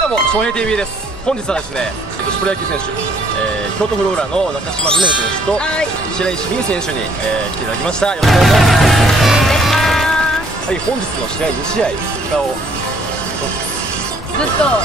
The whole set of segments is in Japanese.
はいどうも翔平 TV です。本日はですね女子プロ野球選手、えー、京都フローラの中島美奈選手とはい。白石美優選手に、えー来ていただきました。よろしくお願いします。はい本日の試合2試合結果を。ずっとあ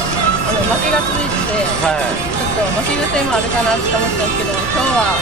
の負けが続いててはい。ちょっと負け癖もあるかなって思ってたんですけど今日は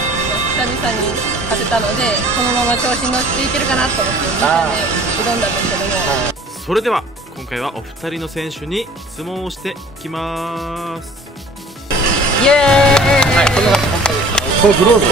久々に勝てたのでこのまま調子に乗っていけるかなと思って2あ戦目挑んだんですけどもそれでは今回はお二人の選手に質問をしていきます。イエーイ。はいこんなこのグローブ。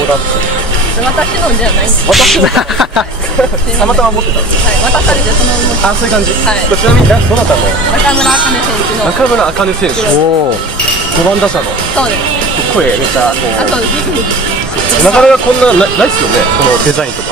オーダーです私のじゃないんです。私の。たまたま持ってた。んですはい、渡されてそのまま。あそういう感じ、はい。ちなみになどなたの？中村茜選手の。中村茜選手。おお5番打者の。そうです。声めっちゃもあう。とビクビクなかなかこんななないっすよねこのデザインとか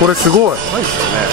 これすごい。ないっすよね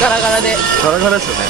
ガラガラで。ガラガラですよね。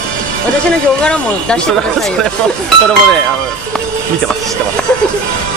私のヒョウ柄も出してくださいよ。それもそれもねあの見てます知ってます。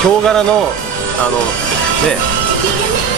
ヒョウ柄のあのね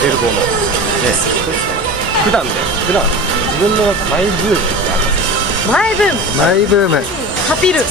エルボーのね普段ね普段自分のマイブームってあるんです？よマイブーム。マイブーム。タピル。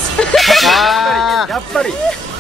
あやっぱり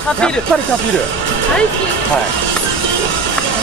タピル。やっぱりタピル。最近。はい。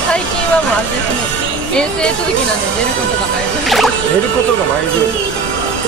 最近はもうあれですね遠征続きなんで寝ることが寝ることがマイブーム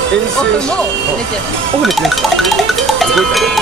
遠オフも寝てますオフで寝る。んですかすごいからね。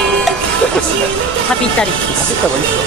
ったり走った方がいいっすよ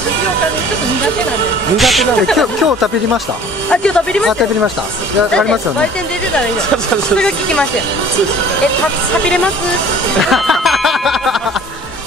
私はちょっと苦手なんです。苦手なんでえ今日今日食べりました。あ今日食べれまあしたよ食べりました。ありますよね売店出てたらいいのそれが聞きました。よ えた食べれます？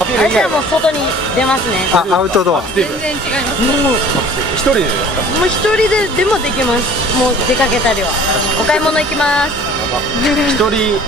タピル以外もう外に出ますね。あアウトドア。全然違います一人でですかもう一人ででもできます。もう出かけたりは。お買い物行きます。一人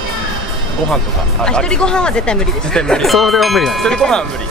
ご飯とか。あ一人ご飯は絶対無理です。絶対無理。それは無理一人ご飯は無理。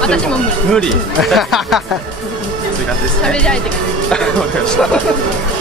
私も無理。無理。そういう感じですね。食べりゃいって感じわかりました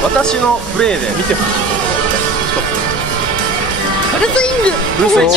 私のプレーで見てほしい。フルスイング。ブルースイング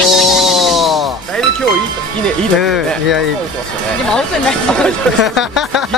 おだいぶ今日いいいいねいいですよねうんいやいいねでもアウトになってます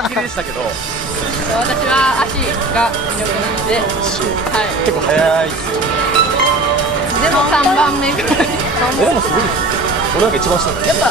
ギリでしたけど私は足が良くなので、はい、結構早いですよでも3番目ぐらいえでもすごいですよ俺なんか一番下だねやっぱ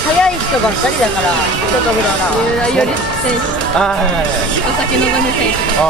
早い人ばっかりだから。人とぐらら三浦選手あーはい。はいはい佐々木希選手あ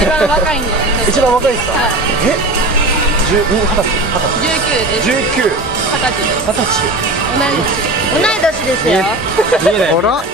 一番若いんであ一番若いですか？はい。え？十二二十歳19です十九20歳。二十歳。同い同い年ですよ見えない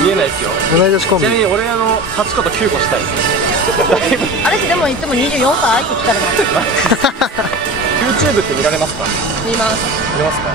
見えないですよ同い年コンビちなみに俺あの8個と9個したいあれでもいつも24歳。って聞かれます YouTube って見られますか見ます見ますか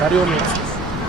誰を見ます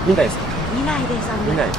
見ないですか見ないです見ない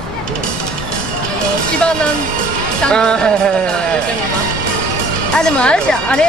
千葉なんちゃんとかよく見ますあでもあれじゃん。あれ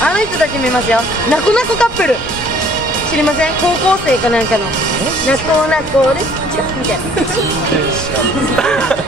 あの人たち見ますよ。なこなこカップル。知りません？高校生かなんかの。なこなこです。みたいな。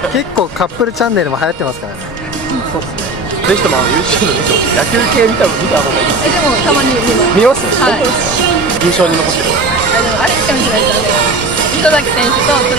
結構カップルチャンネルも流行ってますからね。そうですね。ぜひともあの YouTube 見てほしい野球系見た見た方がいい。ですえでもたまに見ます。見ます？はい。印象に残ってる。あでもあれしか見てないですよね磯崎選手と鶴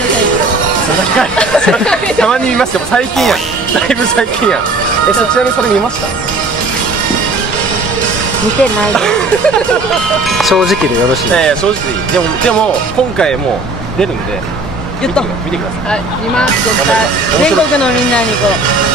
選手たまに見ますよ。最近や。んだいぶ最近や。んえそちなみにそれ見ました？見てないです。正直でよろしいいやいや正直でいい。でもでも今回もう出るんで言った見てください。はい見ます。絶対全国のみんなにこう。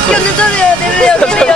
今日出るよ出るよ出るよ。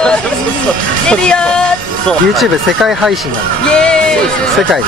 出るよ そう。YouTube 世界配信なんだイエーイ。世界は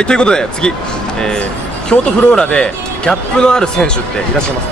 いということで次、えー、京都フローラでギャップのある選手っていらっしゃいます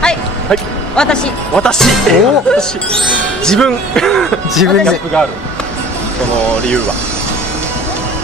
か？はい。はい。私。私。お。私。自分。自分でギャップがあるその理由は？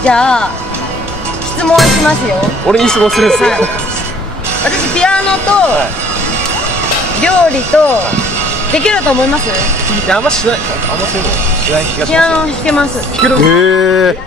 じゃあ質問しますよ。俺に質問するんですよ、私ピアノとは料理とできると思います？いやあんましない。あんましない。気がしピアノます。弾けます。弾ける。へえ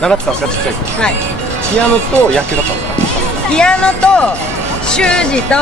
習ってたんですかちっちゃい頃？はい。ピアノと野球だったんですかピアノと習字と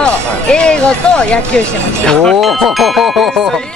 英語と野球してます。おお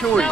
教育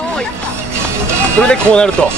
それでこうなると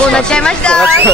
こうなっちゃいました。抜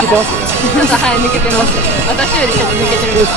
けてます。ねはい抜けてます。私よりちょっと抜けてるんです。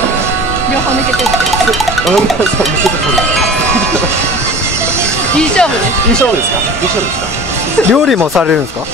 両方抜けてる。小野村さん抜けてこいい勝負ですれいい勝負ですか？いい勝負ですか？料理もされるんですか？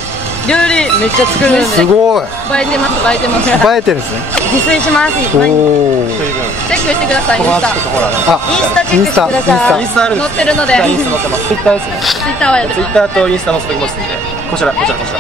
料理めっちゃ作るんで。すごい。映えてます映えてます。映えてるんですね。自炊します。おおチェックしてくださいインスタ。インスタチェックしてください。インスタ。ある載ってるので。インスタ載ってます。ツイッターですね。ツイッターはやってます。ツイッターとインスタ載せておきますんで。こちらこちらこちら。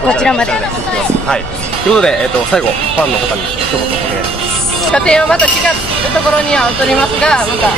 こちらまで。こちらはい。ということで、えっと最後ファンの方に一言お願いします。家庭はまた違うところには劣りますがまた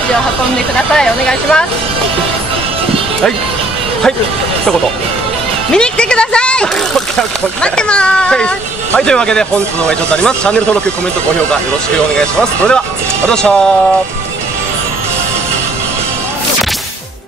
足を運んでください。お願いします。はい。はい。一言見に来てください。待ってまーす。はい、というわけで本日の動画は以上となります。チャンネル登録コメント高評価よろしくお願いします。それではありがとうございました。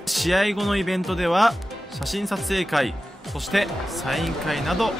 試合後のイベントでは写真撮影会そしてサイン会など行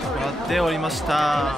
っておりました。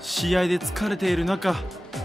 試合で疲れている中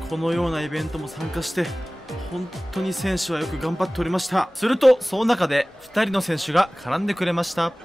このようなイベントも参加して本当に選手はよく頑張っておりました。するとその中で2人の選手が絡んでくれました。か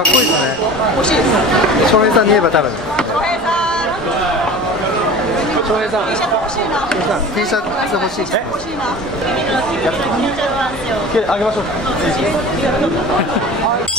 っこいいですね。翔平さんに言えば多分。翔平さん T シャツ欲しいな T シャツ欲しいあげましょう後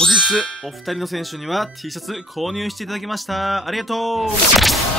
日お二人の選手には T シャツ購入していただきました。ありがとう。は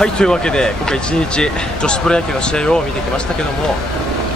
いというわけで今回一日女子プロ野球の試合を見てきましたけども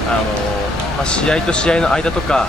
あの、まあ、試合と試合の間とか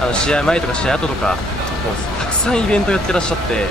あの試合前とか試合後とかもうたくさんイベントやってらっしゃって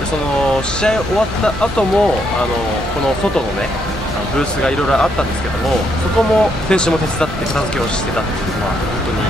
でその試合終わった後もあのこの外のねブースがいろいろあったんですけどもそこも選手も手伝って片付けをしてたっていうのは本当に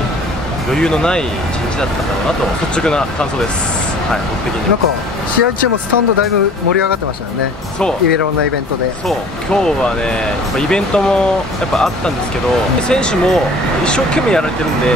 余裕のない一日だったんだろうなと率直な感想です。はい僕的には。なんか試合中もスタンドだいぶ盛り上がってましたよね。そう。いろんなイベントで。そう。今日はねイベントもやっぱあったんですけど選手も一生懸命やられてるんで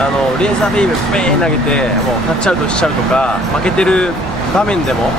あのレーザービームベーン投げてもうタッチアウトしちゃうとか負けてる場面でも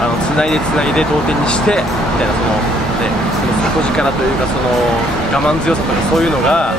あの繋いで繋いで同点にしてみたいなその,、ね、底力というかその我慢強さとかそういうのが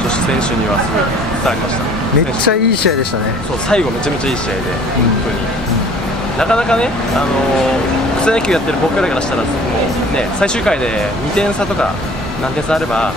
女子選手にはすごい伝わりましためっちゃいい試合でしたね。そう最後めちゃめちゃいい試合で本当に。なかなかね、あのー草野球やってる僕らからしたらもうね最終回で2点差とか何点差あれば、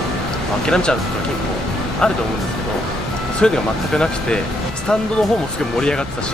まあ諦めちゃうことが結構あると思うんですけどそういうのが全くなくてスタンドの方もすごい盛り上がってたし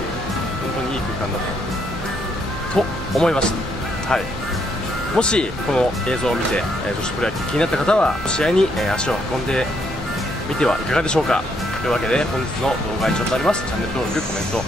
本当にいい空間だったと思いました。はいもしこの映像を見て、えー女子プロ野球気になった方は試合に、えー足を運んで見てはいかがでしょうか。というわけで本日の動画は以上となります。チャンネル登録コメント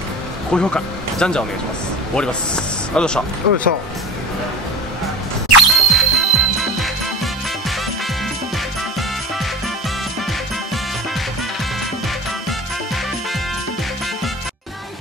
高評価じゃんじゃんお願いします。終わります。ありがとうございました。よいしょ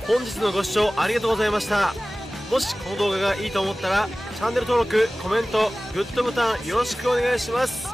本日のご視聴ありがとうございました。もしこの動画がいいと思ったらチャンネル登録コメントグッドボタンよろしくお願いします。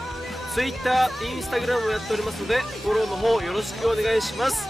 Twitter、Instagram もやっておりますのでフォローの方よろしくお願いします。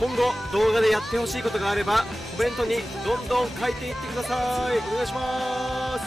今後動画でやってほしいことがあればコメントにどんどん書いていってください。お願いします。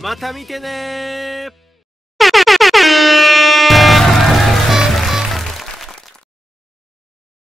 また見てね